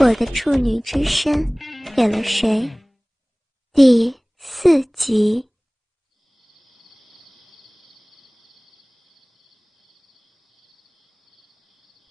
我的处女之身给了谁？第四集。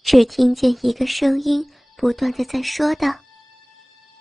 只听见一个声音不断的在说道：“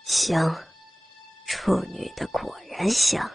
香，处女的果然香，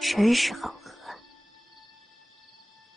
真是好喝。”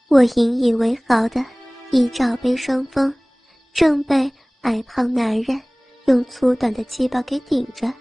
我引以为豪的一罩杯双峰，正被矮胖男人。用粗短的鸡巴给顶着，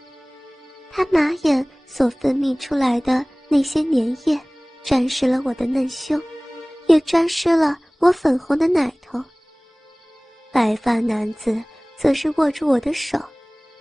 他马眼所分泌出来的那些粘液，沾湿了我的嫩胸，也沾湿了我粉红的奶头。白发男子则是握住我的手，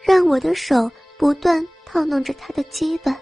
让我的手不断套弄着他的鸡巴，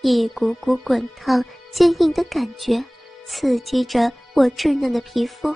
一股股滚烫坚硬的感觉刺激着我稚嫩的皮肤。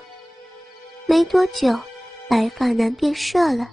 没多久，白发男便射了。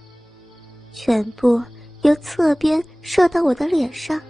全部由侧边射到我的脸上。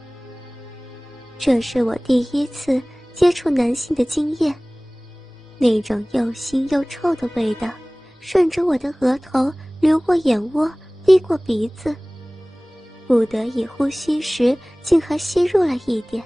这是我第一次接触男性的经验，那种又腥又臭的味道，顺着我的额头流过眼窝，滴过鼻子。不得已呼吸时，竟还吸入了一点。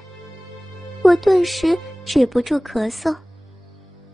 我顿时止不住咳嗽，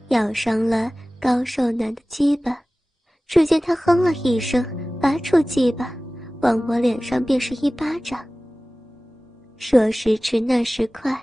咬伤了高瘦男的鸡巴。只见他哼了一声，拔出鸡巴。往我脸上便是一巴掌。说时迟，那时快，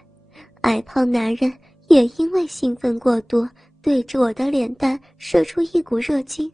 矮胖男人也因为兴奋过度，对着我的脸蛋射出一股热精。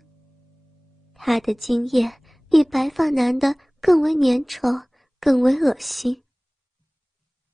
他的精液比白发男的更为粘稠，更为恶心。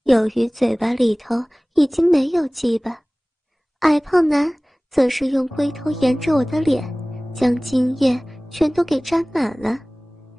由于嘴巴里头已经没有鸡巴，矮胖男则是用龟头沿着我的脸，将精液全都给沾满了。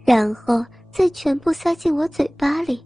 然后再全部塞进我嘴巴里，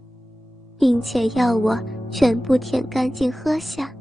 并且要我全部舔干净喝下。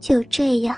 就这样，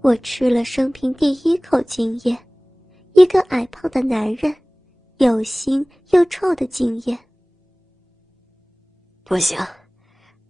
我吃了生平第一口精液，一个矮胖的男人，又腥又臭的精液。不行，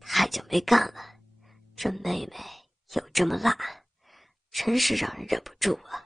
太久没干了，这妹妹有这么辣，真是让人忍不住啊。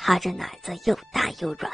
他这奶子又大又软，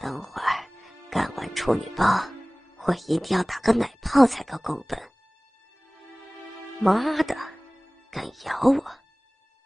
等会儿干完处女包，我一定要打个奶泡才够够本。妈的，敢咬我！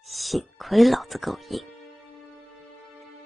幸亏老子够硬。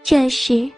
这时，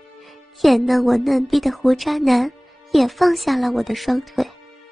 舔嫩我嫩逼的胡渣男也放下了我的双腿，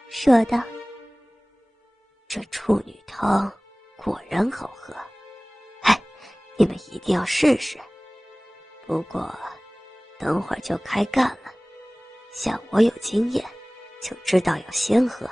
说道：“这处女汤果然好喝，哎，你们一定要试试。”不过，等会儿就开干了。像我有经验，就知道要先喝。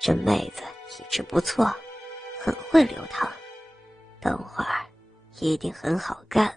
这妹子体质不错，很会流淌，等会儿一定很好干。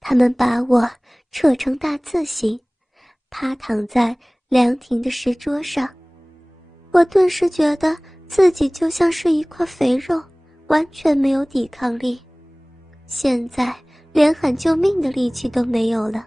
他们把我扯成大字形，趴躺在凉亭的石桌上。我顿时觉得自己就像是一块肥肉，完全没有抵抗力。现在。连喊救命的力气都没有了。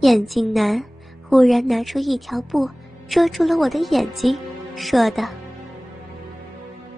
眼镜男忽然拿出一条布遮住了我的眼睛，说道：“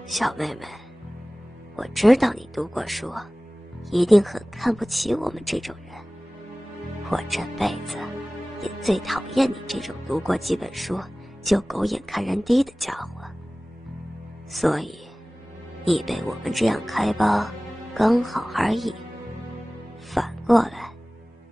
小妹妹，我知道你读过书，一定很看不起我们这种人。我这辈子也最讨厌你这种读过几本书就狗眼看人低的家伙。所以，你被我们这样开包，刚好而已。”反过来，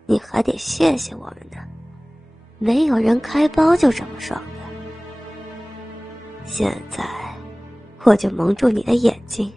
你还得谢谢我们呢，没有人开包就这么爽的。现在，我就蒙住你的眼睛，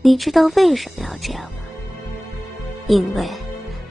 你知道为什么要这样吗？因为，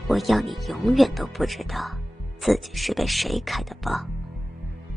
我要你永远都不知道自己是被谁开的包，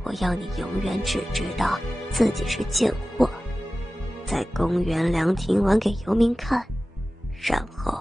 我要你永远只知道自己是贱货，在公园凉亭玩给游民看，然后。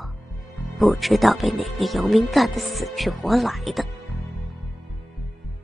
不知道被哪个游民干的死去活来的，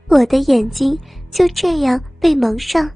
我的眼睛就这样被蒙上。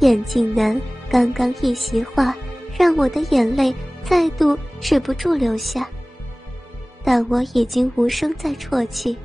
眼镜男刚刚一席话，让我的眼泪再度止不住流下。但我已经无声在啜泣，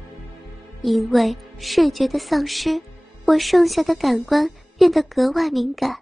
因为视觉的丧失，我剩下的感官变得格外敏感，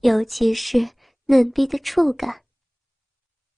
尤其是嫩逼的触感。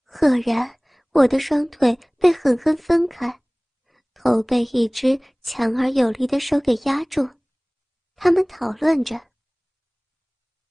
赫然。我的双腿被狠狠分开，头被一只强而有力的手给压住。他们讨论着：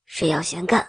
谁要先干？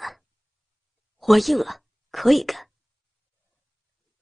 我硬了，可以干。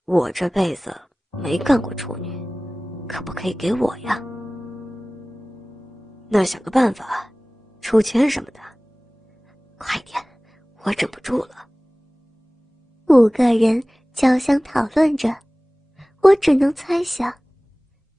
我这辈子没干过处女，可不可以给我呀？那想个办法，出钱什么的。快点，我忍不住了。五个人交相讨论着，我只能猜想，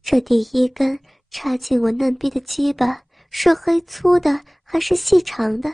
这第一根插进我嫩逼的鸡巴是黑粗的还是细长的？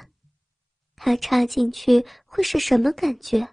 它插进去会是什么感觉？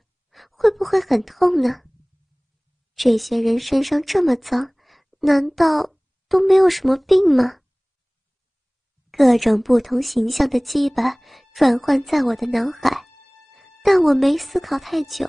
会不会很痛呢？这些人身上这么脏，难道都没有什么病吗？各种不同形象的鸡巴转换在我的脑海，但我没思考太久。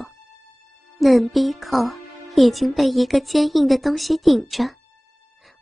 嫩鼻口已经被一个坚硬的东西顶着，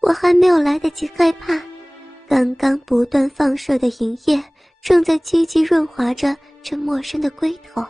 我还没有来得及害怕，刚刚不断放射的银液正在积极润滑着这陌生的龟头。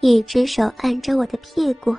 一只手按着我的屁股，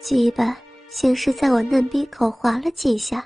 鸡巴先是在我嫩鼻口划了几下，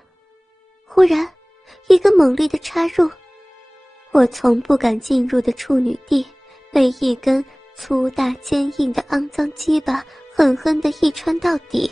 忽然，一个猛烈的插入，我从不敢进入的处女地被一根。粗大坚硬的肮脏鸡巴狠狠地一穿到底，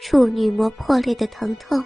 处女膜破裂的疼痛，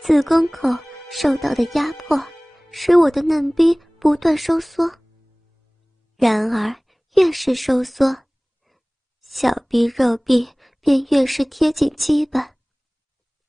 子宫口受到的压迫，使我的嫩逼不断收缩。然而越是收缩，小臂肉壁便越是贴紧鸡巴，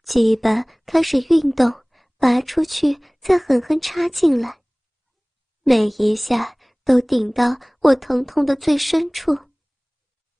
鸡巴开始运动，拔出去再狠狠插进来，每一下。都顶到我疼痛的最深处，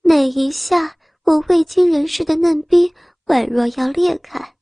每一下我未经人事的嫩逼宛若要裂开，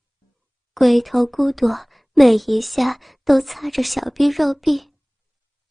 龟头骨朵每一下都擦着小臂肉壁，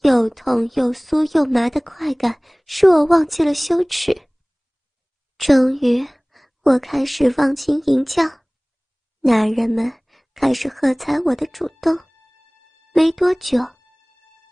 又痛又酥又麻的快感使我忘记了羞耻。终于，我开始忘情吟叫，男人们开始喝彩我的主动。没多久，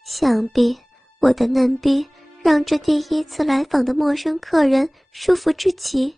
想必。我的嫩逼让这第一次来访的陌生客人舒服至极，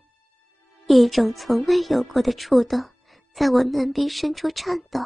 一种从未有过的触动在我嫩逼深处颤抖。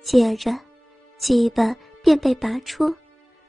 接着，鸡巴便被拔出，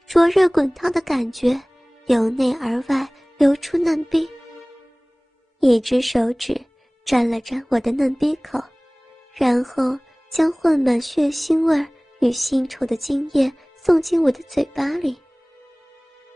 灼热滚烫的感觉由内而外流出嫩逼。一只手指沾了沾我的嫩逼口，然后将混满血腥味与腥臭的精液送进我的嘴巴里。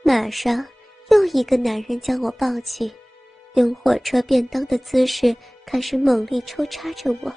马上，又一个男人将我抱起，用火车便当的姿势开始猛力抽插着我。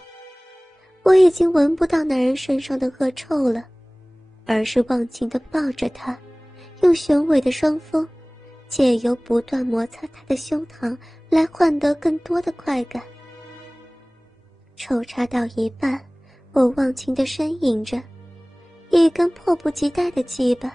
我已经闻不到男人身上的恶臭了，而是忘情地抱着他，用雄伟的双峰，借由不断摩擦他的胸膛来换得更多的快感。抽插到一半，我忘情地呻吟着，一根迫不及待的鸡巴。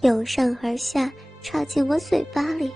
由上而下插进我嘴巴里，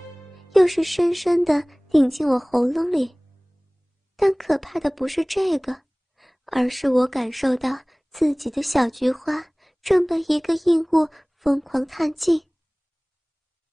又是深深的顶进我喉咙里。但可怕的不是这个，而是我感受到自己的小菊花正被一个硬物疯狂探进。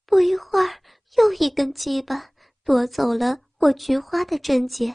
不一会儿，又一根鸡巴夺走了我菊花的贞洁。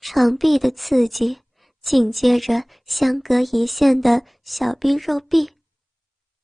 长臂的刺激，紧接着相隔一线的小臂肉臂。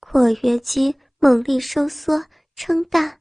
括约肌猛力收缩撑大，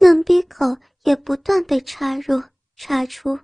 嫩逼口也不断被插入插出，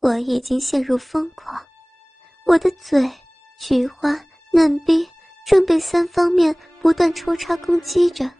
我已经陷入疯狂。我的嘴、菊花、嫩逼正被三方面不断抽插攻击着，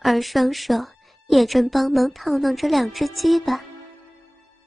而双手也正帮忙套弄着两只鸡巴。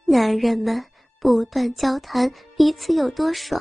男人们不断交谈彼此有多爽，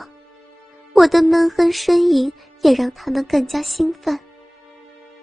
我的闷哼呻吟也让他们更加兴奋。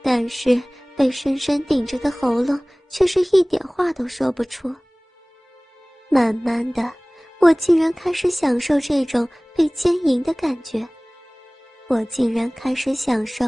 但是被深深顶着的喉咙却是一点话都说不出。慢慢的，我竟然开始享受这种被奸淫的感觉，我竟然开始享受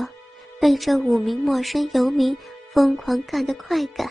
被这五名陌生游民疯狂干的快感。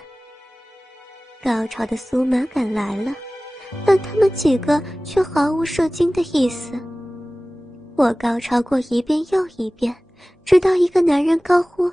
高潮的酥麻感来了，但他们几个却毫无射精的意思。我高潮过一遍又一遍，直到一个男人高呼。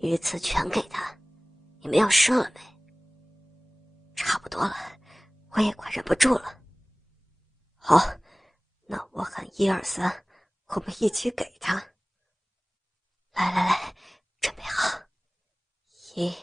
鱼刺全给他，你们要射了没？差不多了，我也快忍不住了。好，那我喊一二三，我们一起给他。来来来，准备好，一、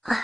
二、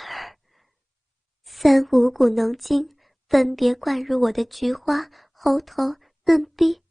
三，五股浓精分别灌入我的菊花、喉头、嫩逼，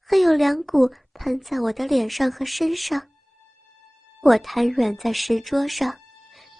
还有两股喷在我的脸上和身上。我瘫软在石桌上，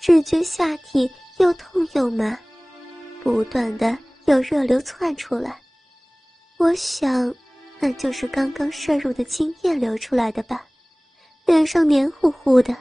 只觉下体又痛又麻，不断的有热流窜出来。我想，那就是刚刚摄入的精液流出来的吧。脸上黏糊糊的，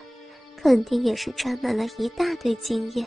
肯定也是沾满了一大堆精液。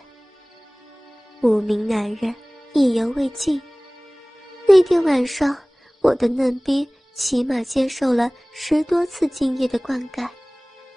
五名男人意犹未尽。那天晚上，我的嫩逼起码接受了十多次精液的灌溉。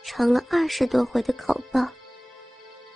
尝了二十多回的口爆，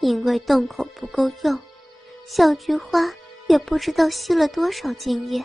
因为洞口不够用，小菊花也不知道吸了多少精液。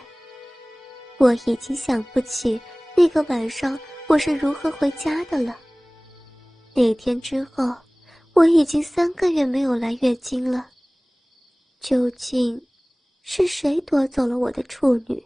我已经想不起那个晚上我是如何回家的了。那天之后，我已经三个月没有来月经了。究竟，是谁夺走了我的处女？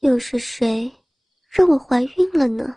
又是谁，让我怀孕了呢？